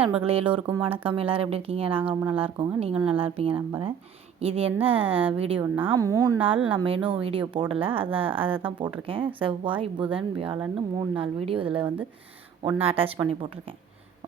நண்பர்களே எல்லோருக்கும் வணக்கம். எல்லோரும் எப்படி இருக்கீங்க? நாங்கள் ரொம்ப நல்லா இருக்கோங்க. நீங்களும் நல்லா இருப்பீங்க நம்புகிறேன் இது என்ன வீடியோன்னா மூணு நாள் நம்ம இன்னும் வீடியோ போடலை. அதை அதை தான் போட்டிருக்கேன். செவ்வாய் புதன் வியாழன்னு மூணு நாள் வீடியோ இதில் வந்து ஒன்றா அட்டாச் பண்ணி போட்டிருக்கேன்.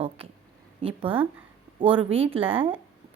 ஓகே. இப்போ ஒரு வீட்டில்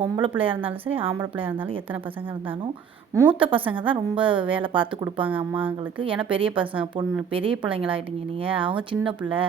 பொம்பளை பிள்ளையாக இருந்தாலும் சரி ஆம்பளை பிள்ளையாக இருந்தாலும் எத்தனை பசங்க இருந்தாலும் மூத்த பசங்க தான் ரொம்ப வேலை பார்த்து கொடுப்பாங்க அம்மாங்களுக்கு. ஏன்னா பெரிய பசங்க பொண்ணு பெரிய பிள்ளைங்களாகிட்டீங்க நீங்கள் அவங்க சின்ன பிள்ளை.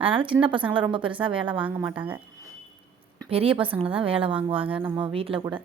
அதனால் சின்ன பசங்களாம் ரொம்ப பெருசாக வேலை வாங்க மாட்டாங்க. பெரிய பசங்களை தான் வேலை வாங்குவாங்க நம்ம வீட்டில் கூட.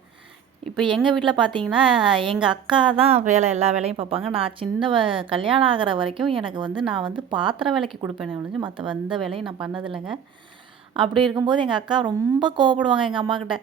இப்போ எங்கள் வீட்டில் பார்த்தீங்கன்னா எங்கள் அக்கா தான் வேலை எல்லா வேலையும் பார்ப்பாங்க. நான் சின்ன கல்யாணம் ஆகிற வரைக்கும் எனக்கு வந்து நான் வந்து பாத்திர வேலைக்கு கொடுப்பேனே ஒழிஞ்சு மற்ற வந்த வேலையும் நான் பண்ணதில்லைங்க. அப்படி இருக்கும்போது எங்கள் அக்கா ரொம்ப கோவப்படுவாங்க எங்கள் அம்மாக்கிட்ட.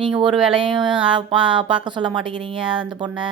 நீங்கள் ஒரு வேலையும் பா பார்க்க சொல்ல மாட்டேங்கிறீங்க அந்த பொண்ணை.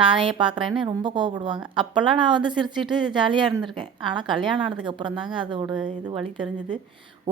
நானே பார்க்குறேன்னு ரொம்ப கோவப்படுவாங்க. அப்போல்லாம் நான் வந்து சிரிச்சிட்டு ஜாலியாக இருந்திருக்கேன். ஆனால் கல்யாணம் ஆனதுக்கு அப்புறம் தாங்க அதோட இது வழி தெரிஞ்சுது.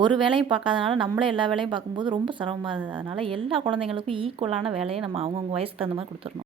ஒரு வேலையும் பார்க்காதனால நம்மளே எல்லா வேலையும் பார்க்கும்போது ரொம்ப சிரமமாக இருந்தது. அதனால் எல்லா குழந்தைங்களுக்கும் ஈக்குவலான வேலையை நம்ம அவங்கவுங்க வயசுக்கு தகுந்த மாதிரி கொடுத்துடணும்.